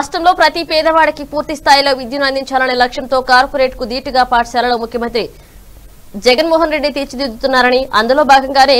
రాష్ట్రంలో ప్రతి పేదవాడికి పూర్తి స్థాయిలో విద్యను అందించాలనే లక్ష్యంతో కార్పొరేట్కు ధీటుగా పాఠశాలలో ముఖ్యమంత్రి జగన్మోహన్ రెడ్డి తీర్చిదిద్దుతున్నారని అందులో భాగంగానే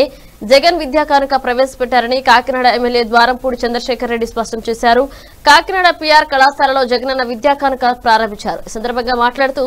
జగన్ విద్యా కానుక ప్రవేశపెట్టారని కాకినాడ ఎమ్మెల్యే ద్వారంపూడి చంద్రశేఖర్ రెడ్డి స్పష్టం చేశారు. కాకినాడ పిఆర్ కళాశాలలో జగనన్న విద్యా కానుక ప్రారంభించారు. ఈ సందర్భంగా మాట్లాడుతూ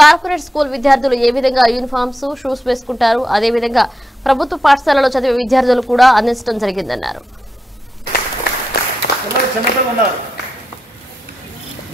కార్పొరేట్ స్కూల్ విద్యార్థులు ఏ విధంగా యూనిఫామ్స్ షూస్ వేసుకుంటారు అదేవిధంగా ప్రభుత్వ పాఠశాలలో చదివే విద్యార్థులు కూడా అందించడం జరిగిందన్నారు.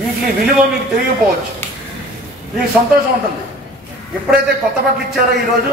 వీటి విలువ మీకు తెలియకపోవచ్చు. మీకు సంతోషం ఉంటుంది. ఎప్పుడైతే కొత్త బట్టలు ఇచ్చారో ఈరోజు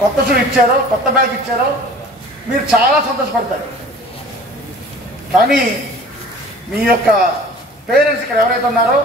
కొత్త షూ ఇచ్చారో కొత్త బ్యాగ్ ఇచ్చారో మీరు చాలా సంతోషపడతారు. కానీ మీ యొక్క పేరెంట్స్ ఇక్కడ ఎవరైతే ఉన్నారో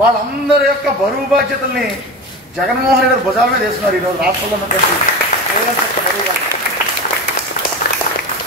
వాళ్ళందరి యొక్క బరువు బాధ్యతల్ని జగన్మోహన్ రెడ్డి భుజాల మీద వేస్తున్నారు ఈరోజు రాష్ట్రంలో ఉన్నటువంటి పేరెంట్స్ యొక్క బరువు బాధ్యత.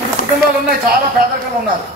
ఇప్పుడు కుటుంబాలు ఉన్నాయి చాలా పేదరికంలో ఉన్నారు.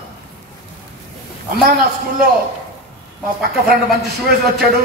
అమ్మా నా స్కూల్లో మా పక్క ఫ్రెండ్ మంచి షూ వేసి వచ్చాడు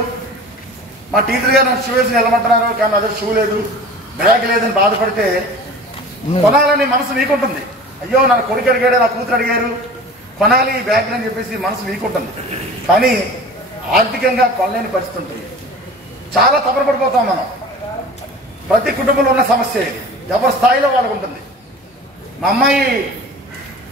మా టీచర్ గారు నాకు షూ వేసి నిలమంటున్నారు కానీ అదే షూ లేదు. బ్యాగ్ లేదని బాధపడితే కొనాలని మనసు వీకుంటుంది అయ్యో నా కొడుకు అడిగాడు నా కూతురు అడిగారు. కొనాలి ఈ బ్యాగ్ అని చెప్పేసి మనసు వీకుంటుంది కానీ ఆర్థికంగా కొనలేని పరిస్థితి ఉంటుంది. చాలా తపరపడిపోతాం మనం. ప్రతి కుటుంబంలో ఉన్న సమస్య ఇది. ఎవరి స్థాయిలో వాళ్ళకు ఉంటుంది. మా అమ్మాయి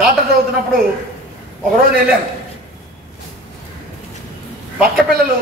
డాక్టర్ చదువుతున్నప్పుడు ఒకరోజు వెళ్ళాను. పక్క పిల్లలు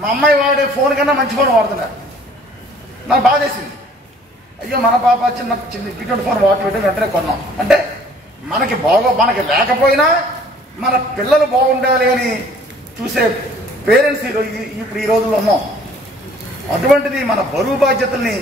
మా అమ్మాయి వాడే ఫోన్ కన్నా మంచి ఫోన్ వాడుతున్నారు. నాకు బాధేసింది అయ్యో మన పాప చిన్న చిన్న ఇటువంటి ఫోన్ వాడుతుంటే వెంటనే కొన్నాం. అంటే మనకి బాగో మనకి లేకపోయినా మన పిల్లలు బాగుండాలి అని చూసే పేరెంట్స్ ఇప్పుడు ఈ రోజుల్లో ఉన్నాం. అటువంటిది మన బరువు బాధ్యతల్ని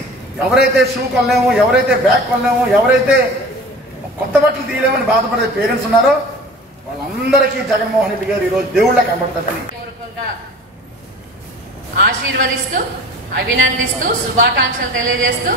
ఎవరైతే షూ కొనలేము ఎవరైతే బ్యాగ్ కొనలేము ఎవరైతే కొత్త బట్టలు తీయలేమని బాధపడే పేరెంట్స్ ఉన్నారో వాళ్ళందరికీ జగన్మోహన్ రెడ్డి గారు ఈరోజు దేవుళ్ళ కనబడతారని ఆశీర్వదిస్తూ అభినందిస్తూ శుభాకాంక్షలు తెలియజేస్తూ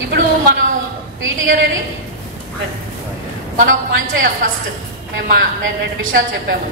ఇప్పుడు మనం పీటీ గారి మనం ఒక పని చేయాలి ఫస్ట్. మేము నేను రెండు విషయాలు చెప్పాము.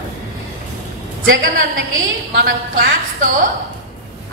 జగన్ అన్నకి మనం క్లాప్స్తో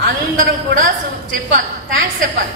అందరం కూడా చెప్పాలి. థ్యాంక్స్ చెప్పాలి.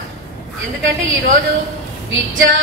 ఎందుకంటే ఈరోజు విద్యా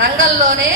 రంగంలోనే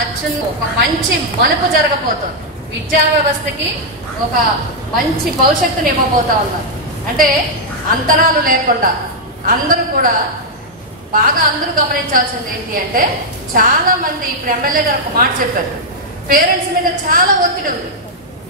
అచ్చు ఒక మంచి మలుపు జరగబోతోంది. విద్యా వ్యవస్థకి ఒక మంచి భవిష్యత్తుని ఇవ్వబోతా ఉన్నారు. అంటే అంతరాలు లేకుండా అందరూ కూడా బాగా అందరూ గమనించాల్సింది ఏంటి అంటే చాలా మంది ఇప్పుడు ఎమ్మెల్యే గారు ఒక మాట చెప్పారు. పేరెంట్స్ మీద చాలా ఒత్తిడి ఉంది.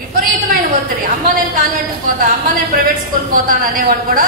విపరీతమైన ఒత్తిడి. అమ్మ నేను కాన్వెంట్ పోతా అమ్మ నేను ప్రైవేట్ స్కూల్ పోతాను అనేవాడు కూడా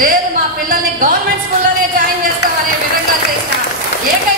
లేదు మా పిల్లల్ని గవర్నమెంట్ స్కూల్లోనే జాయిన్ చేస్తామనే విధంగా చేసిన ఏకైక